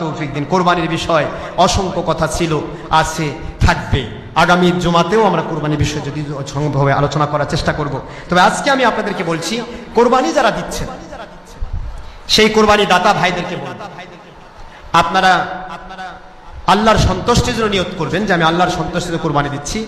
তৌফিক দিন। কোরবানির বিষয় অসংখ্য কথা ছিল, আছে, থাকবে। আগামী জমাতেও আমরা কোরবানির বিষয়ে যদি সম্ভবভাবে আলোচনা করার চেষ্টা করব। তবে আজকে আমি আপনাদেরকে বলছি, কোরবানি যারা দিচ্ছেন, সেই কোরবানি দাতা ভাইদেরকে বলব। আপনারা আল্লাহর সন্তুষ্টির জন্য নিয়ত করবেন যে আমি আল্লাহর সন্তুষ্টির জন্য কোরবানি দিচ্ছি।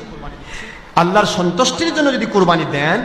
আল্লাহর সন্তুষ্টির জন্য যদি কোরবানি দেন,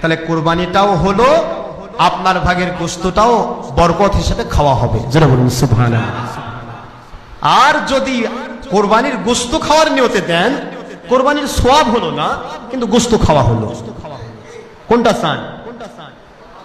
তাহলে কোরবানিটাও হলো আপনার ভাগের গোস্তটাও বরকত হিসেবে খাওয়া হবে। যেটা বলুন, সুবহানাল্লাহ। আর যদি কোরবানির গোস্ত খাওয়ার নিয়তে দেন, কোরবানির সোয়াব হলো না, কিন্তু গোস্ত খাওয়া হলো। কোনটা সান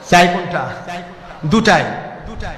চাই কোনটা? দুটাই।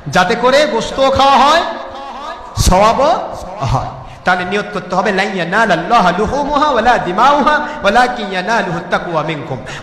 যাতে করে গোস্তও খাওয়া হয় সবাবও হয়। তাহলে নিয়ত করতে হবে।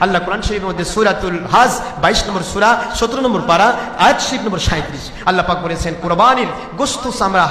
আল্লাহ কোরআন শরীফের মধ্যে সূরাতুল হাজ 22 নম্বর সূরা 17 নম্বর পারা নম্বর 37 আল্লাহ পাক বলেছেন, কুরবানির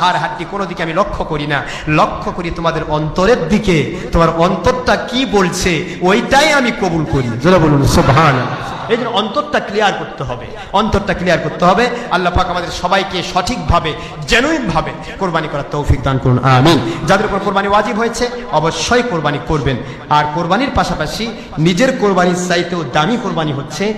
হাড়, হাড্ডি কোনো দিকে আমি লক্ষ্য করি না। লক্ষ্য করি তোমাদের অন্তরের দিকে। তোমার অন্তরটা কি বলছে ওইটাই আমি কবুল করি। বলুন, সুবহানাল্লাহ। এই জন্য অন্তরটা ক্লিয়ার করতে হবে। অন্তরটা ক্লিয়ার করতে হবে। আল্লাহ পাক আমাদের সবাইকে সঠিকভাবে জেনুইন ভাবে কোরবানি করার তৌফিক দান করুন। আমিন। যাদের উপর কোরবানি ওয়াজিব হয়েছে, অবশ্যই কোরবানি করবেন। আর কোরবানির পাশাপাশি নিজের কোরবানির চাইতেও দামি কোরবানি হচ্ছে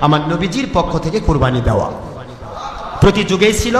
আমার নবীজির পক্ষ থেকে কোরবানি দেওয়া। প্রতি যুগেই ছিল।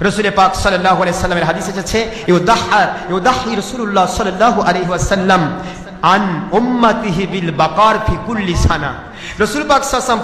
রসুলের পাক সাল্লামের হাদিস এসেছে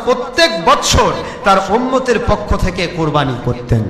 প্রত্যেক বছর তার উম্মতের পক্ষ থেকে কোরবানি করতেন।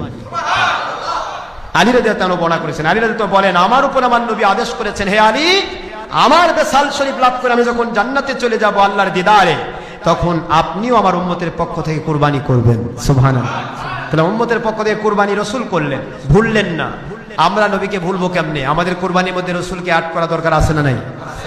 আলী রাদিয়াল্লাহু তাআলা বর্ণনা করেছেন। আলী তো বলেন, আমার উপর আমার নবী আদেশ করেছেন, হে আলী, আমার বেসাল শরীফ লাভ করে আমি যখন জান্নাতে চলে যাব আল্লাহর দিদারে, তখন আপনিও আমার উম্মতের পক্ষ থেকে কোরবানি করবেন। সুবহানাল্লাহ। তাহলে উম্মতের পক্ষ থেকে কোরবানি রসুল করলেন। ভুললেন না। আমরা নবীকে ভুলবো কেমনে? আমাদের কোরবানির মধ্যে রসুলকে আট করা দরকার আছে না নাই?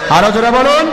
আরও জোরে বলুন।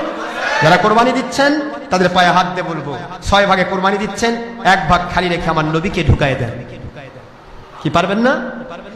যারা কোরবানি দিচ্ছেন, তাদের পায়ে হাত দিয়ে বলব। ছয় ভাগে কোরবানি দিচ্ছেন, এক ভাগ খালি রেখে আমার নবীকে ঢুকায় দেন। কি পারবেন না?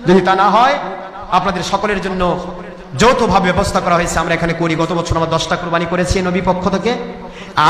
যদি তা না হয়, আপনাদের সকলের জন্য যৌথভাবে ব্যবস্থা করা হয়েছে। আমরা এখানে করি। গত বছর আমরা দশটা কোরবানি করেছি নবী পক্ষ থেকে।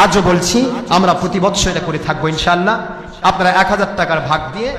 আজও বলছি, আমরা প্রতি বছর এটা করে থাকব ইনশাল্লাহ আপনারা এক হাজার টাকার ভাগ দিয়ে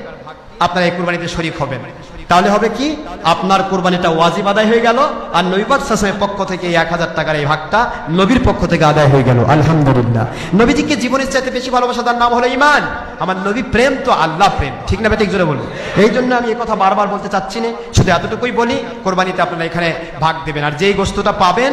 আপনারা এই কোরবানিতে শরিক হবেন। তাহলে হবে কি? আপনার কোরবানিটা ওয়াজিব আদায় হয়ে গেল, আর নবীবাগ শাসনের পক্ষ থেকে এই এক হাজার টাকার এই ভাগটা নবীর পক্ষ থেকে আদায় হয়ে গেল। আলহামদুলিল্লাহ। নবীজিকে জীবনের চাইতে বেশি ভালোবাসা তার নাম হলো ইমান আমার নবী প্রেম তো আল্লাহ প্রেম। ঠিক না ঠিক জোরে বলুন। এই জন্য আমি কথা বারবার বলতে চাচ্ছি না, শুধু এতটুকুই বলি, কোরবানিতে আপনারা এখানে ভাগ দেবেন। আর যেই গোস্তটা পাবেন,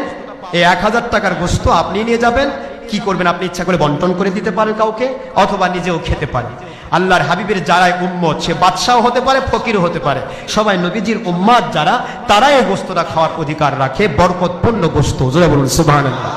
এই এক হাজার টাকার গোস্ত আপনি নিয়ে যাবেন। কি করবেন আপনি ইচ্ছা করে বন্টন করে দিতে পারেন কাউকে, অথবা নিজেও খেতে পারেন। আল্লাহর হাবিবের যারাই উম্মত, সে বাদশাহ হতে পারে, ফকিরও হতে পারে। সবাই নবীজির উম্মাদ যারা, তারাই এই গোস্তটা খাওয়ার অধিকার রাখে, বরকতপূর্ণ গোস্ত। জোরে বলুন, সুবহানাল্লাহ।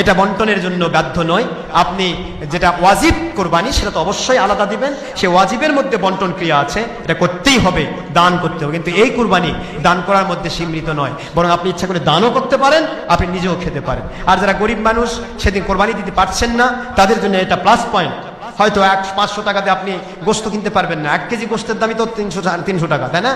এটা বন্টনের জন্য বাধ্য নয়। আপনি যেটা ওয়াজিব কোরবানি, সেটা তো অবশ্যই আলাদা দিবেন। সে ওয়াজিবের মধ্যে বন্টন ক্রিয়া আছে, এটা করতেই হবে, দান করতে হবে। কিন্তু এই কোরবানি দান করার মধ্যে সীমিত নয়, বরং আপনি ইচ্ছা করে দানও করতে পারেন, আপনি নিজেও খেতে পারেন। আর যারা গরিব মানুষ, সেদিন কোরবানি দিতে পারছেন না, তাদের জন্য এটা প্লাস পয়েন্ট হয়তো এক পাঁচশো টাকাতে আপনি গোস্ত কিনতে পারবেন না। এক কেজি গোস্তের দামই তো তিনশো তিনশো টাকা, তাই না?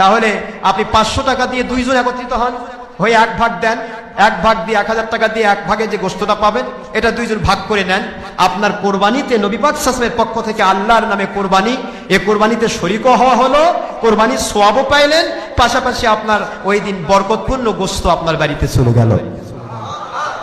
তাহলে আপনি পাঁচশো টাকা দিয়ে দুইজন একত্রিত হন। হয়ে এক ভাগ দেন, এক ভাগ দিয়ে এক হাজার টাকা দিয়ে এক ভাগে যে গোস্তটা পাবেন, এটা দুইজন ভাগ করে নেন। আপনার কোরবানিতে নবীবাগ সাসমের পক্ষ থেকে আল্লাহর নামে কোরবানি, এ কোরবানিতে শরিকও হওয়া হলো, কোরবানির সোয়াবও পাইলেন, পাশাপাশি আপনার ওই দিন বরকতপূর্ণ গোস্ত আপনার বাড়িতে চলে গেল।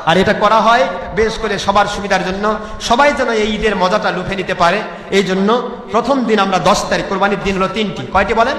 আর এটা করা হয় বেশ করে সবার সুবিধার জন্য, সবাই যেন এই ঈদের মজাটা লুফে নিতে পারে। এই জন্য প্রথম দিন আমরা দশ তারিখ, কোরবানির দিন হলো তিনটি। কয়টি বলেন?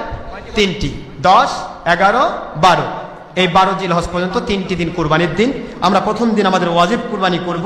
তিনটি। দশ, এগারো, বারো। এই বারো জিল হজ পর্যন্ত তিনটি দিন কোরবানির দিন। আমরা প্রথম দিন আমাদের ওয়াজিব কোরবানি করব,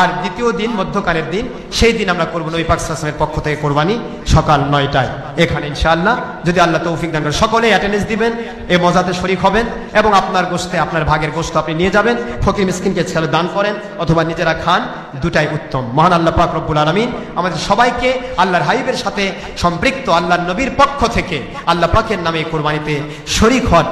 আর দ্বিতীয় দিন মধ্যকালের দিন, সেই দিন আমরা করব নবী পাকসামের পক্ষ থেকে কোরবানি সকাল নয়টায়। এখানে ইনশাআল্লাহ যদি আল্লাহ তৌফিক দান করেন সকলে অ্যাটেন্ডেন্স দিবেন এই মজাতে শরিক হবেন, এবং আপনার গোস্তে আপনার ভাগের গোস্ত আপনি নিয়ে যাবেন, ফকির মিসকিনকে ছেলে দান করেন, অথবা নিজেরা খান, দুটাই উত্তম। মহান আল্লাহ পাক রব্বুল আলমিন আমাদের সবাইকে আল্লাহর হাইবের সাথে সম্পৃক্ত আল্লাহর নবীর পক্ষ থেকে আল্লাহ পাকের নামে কোরবানিতে শরিক হওয়ার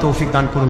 তৌফিক দান করুন।